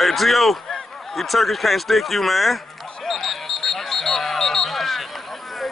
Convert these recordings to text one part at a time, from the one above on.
Hey, T.O., you Turkish can't stick you, man.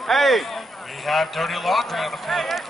Hey! We have dirty laundry on the field.